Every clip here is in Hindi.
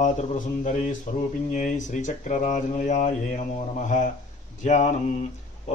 त्रिपुरसुन्दरी स्वरूपिण्यै श्रीचक्रराजनलयायै नमो नमः। ध्यानम्।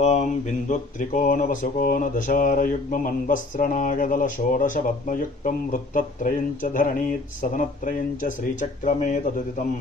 ॐ बिन्दुत्रिकोणवसुकोणदशारयुग्ममन्वस्त्रनागदलषोडशपद्मयुक्तं वृत्तत्रयम् च धरणीत् सदनत्रयम् च श्रीचक्रमेतदुदितम्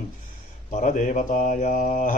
परदेवतायाः।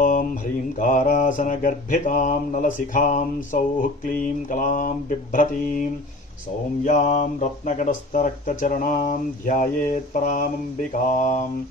ॐ ह्रीं कारासनगर्भितां नलशिखां सौः क्लीं कलां बिभ्रतीं सौम्यां रत्नकटस्थरक्तचरणां ध्यायेत् परामम्बिकाम्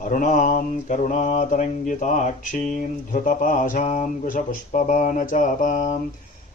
अरुणां करुणातरङ्गिताक्षीं, धृतपाशां कुशपुष्पबाणचापाम्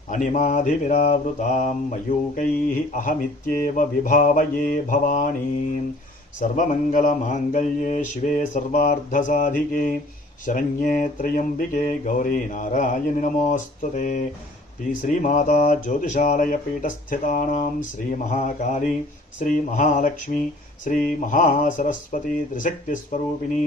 अनिमाधिविरावृतां मयूकैः अहमित्येव विभावये भवानीं सर्वमङ्गलमाङ्गल्ये शिवे सर्वार्धसाधिके, शरण्ये त्र्यम्बिके गौरी नारायणि नमोऽस्तु ते। श्रीमाता ज्योतिषालयपीठस्थितानां श्रीमहाकाली श्रीमहालक्ष्मी श्रीमहासरस्वती त्रिशक्तिस्वरूपिणी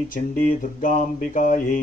चण्डी दुर्गाम्बिकायै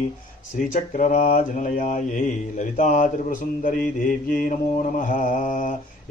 श्रीचक्रराजनलयायै ललिता त्रिपुरसुन्दरी देव्यै नमो नमः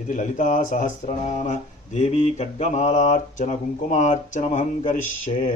इति ललितासहस्रनाम देवी खड्गमालार्चनकुङ्कुमार्चनमहं करिष्ये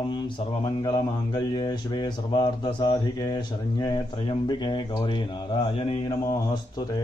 ॐ सर्वमङ्गलमाङ्गल्ये शिवे सर्वार्धसाधिके शरण्ये त्र्यम्बिके गौरी नारायणी नमोऽस्तु ते।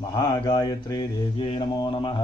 महागायत्री देव्यै नमो नमः।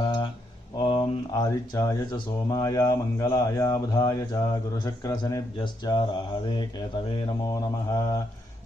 ॐ आदित्याय च सोमाय, मङ्गलाय, बुधाय च गुरुशक्रशनिभ्यश्च राहवे केतवे नमो नमः।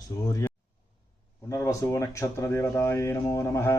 सूर्य पुनर्वसु नमो नमः।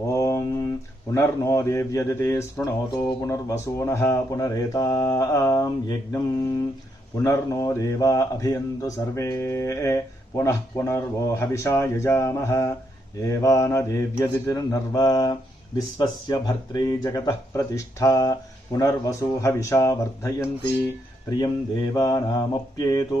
ॐ पुनर्नो देव्यदिते स्पृणोतो पुनर्वसूनः पुनरेतां यज्ञम् पुनर्नो देवा अभियन्तु सर्वे। पुनः पुनर्वो हविषा यजामः। एवा न देव्यदितिर्नर्वा विश्वस्य भर्त्री जगतः प्रतिष्ठा। पुनर्वसु हविषा वर्धयन्ति। प्रियं देवानामप्येतु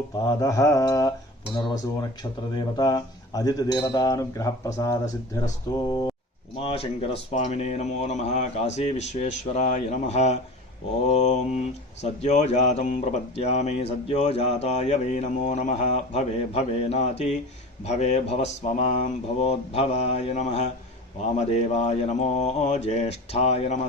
पादः। पुनर्वसु नक्षत्रदेवता, अदितिदेवतानुग्रहप्रसादसिद्धिरस्तु। उमाशङ्करस्वामिने नमो नमः काशीविश्वेश्वराय नमः। ॐ सद्यो जातं प्रपद्यामि, सद्यो जाताय वै नमो नमः। भवे भवे नाति, भवे भवस्व माँ भवोद्भवाय नमः। वामदेवाय नमो, ज्येष्ठाय नमः,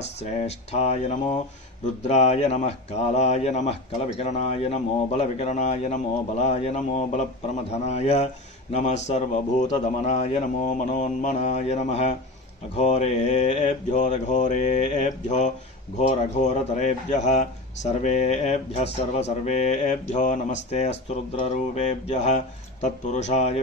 श्रेष्ठाय नमो, रुद्राय नमः, कालाय नमः, कलविकरणाय नमो, बलविकरणाय नमो, बलाय नमो, बलप्रमथनाय नमः, सर्वभूतदमनाय नमो, मनोन्मनाय नमः। अघोरेभ्यो घोरघोरतरेभ्यः सर्वेभ्यः सर्वसर्वेभ्यो नमस्ते अस्तु रुद्ररूपेभ्यः तत्पुरुषाय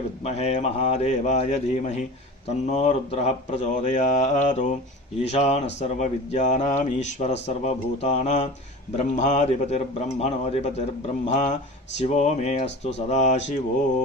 विद्महे महादेवाय धीमहि, तन्नो रुद्रः प्रचोदयात्। ईशानः सर्वभूतानां ब्रह्माधिपतिर्ब्रह्मणोऽधिपतिर्ब्रह्मा, शिवो मे अस्तु सदाशिवो।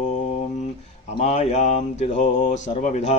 అమాయాంతిధో సర్వవిధ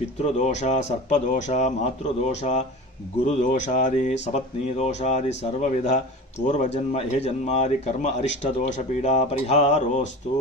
పితృదోష సర్పదోష మాతృదోష గురుదోషాది సపత్నీదోషాది సర్వవిధ పూర్వజన్మ ఏ జన్మాది కర్మ అరిష్టదోషపీడా పరిహారోస్తు.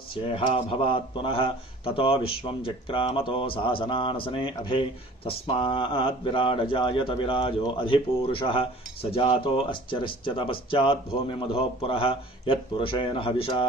स्येह भवात् पुनः ततो विश्वं चक्रामतो शासनानसने अभे तस्माद्विराडजायत विराजो अधिपूरुषः स जातो अश्चरिश्च तपश्चात् भूमिमधोः पुरः यत्पुरुषेण हविषा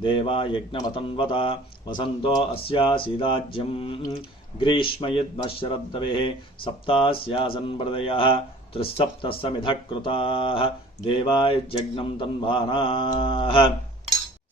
देवा यज्ञमतन्वता वसन्तो अस्यासीदाज्यम् ग्रीष्मयद्मशरद्दवेः सप्तास्यासन् प्रदयः त्रिसप्तः समिधः कृताः देवायज्ञम् तन्वानाः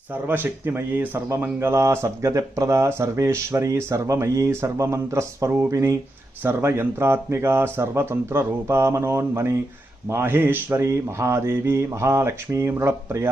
సర్వశక్తిమయీ సర్వమంగళా సద్గతిప్రద సర్వేశ్వరీ సర్వమయీ సర్వమంత్రస్వరూపిణి సర్వయంత్రాత్మిక సర్వతంత్రరూపా మనోన్మని మాహేశ్వరీ మహాదేవి మహాలక్ష్మీ మృళప్రియ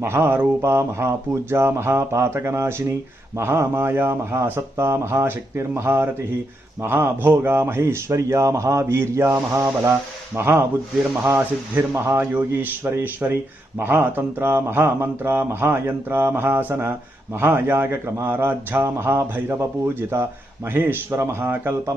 महारूपा, महापूज्या, महापातकनाशिनी, महामाया, महासत्ता महाशक्तिर्महारतिः महाभोगा, महेश्वर्या, महावीर्या, महाबला महाबुद्धिर्महासिद्धिर्महायोगीश्वरेश्वरी महातन्त्रा, महामन्त्रा, महायन्त्रा, महासन, महायागक्रमाराध्या, महाभैरवपूजिता, महेश्वर, महाकल्प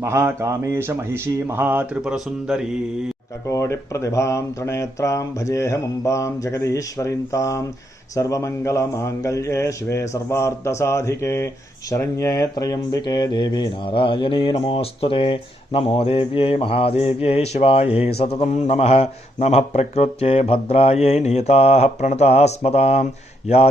महाकामेश, महिषी, महात्रिपुरसुन्दरी। ककोटिप्रतिभां त्रिनेत्रां भजेऽहमुम्बां जगदीश्वरीं तां सर्वमङ्गलमाङ्गल्ये शिवे सर्वार्धसाधिके शरण्ये त्र्यम्बिके देवी नारायणी नमोऽस्तु ते। नमो देव्यै महादेव्यै शिवायै सततं नमः। नमः प्रकृत्यै भद्रायै नियताः प्रणताः स्मतां या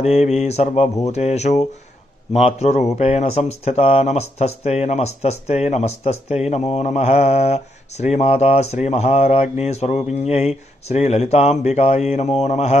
देवी सर्वभूतेषु मातृरूपेण संस्थिता। नमस्तस्ते नमस्तस्ते नमस्तस्ते, नमो नमः। श्रीमाता श्रीमहाराज्ञी स्वरूपिण्यै श्रीललिताम्बिकायै नमो नमः।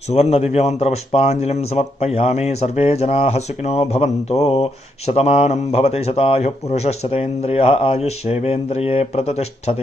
सुवर्णदिव्यमन्त्रपुष्पाञ्जलिं समर्पयामि सर्वे जनाः सुखिनो भवन्तो। शतमानं भवति शतायुः पुरुषश्चतेन्द्रियः आयुष्येवेन्द्रिये प्रतिष्ठते।